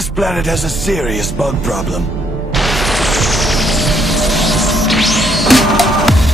This planet has a serious bug problem.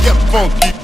Get funky.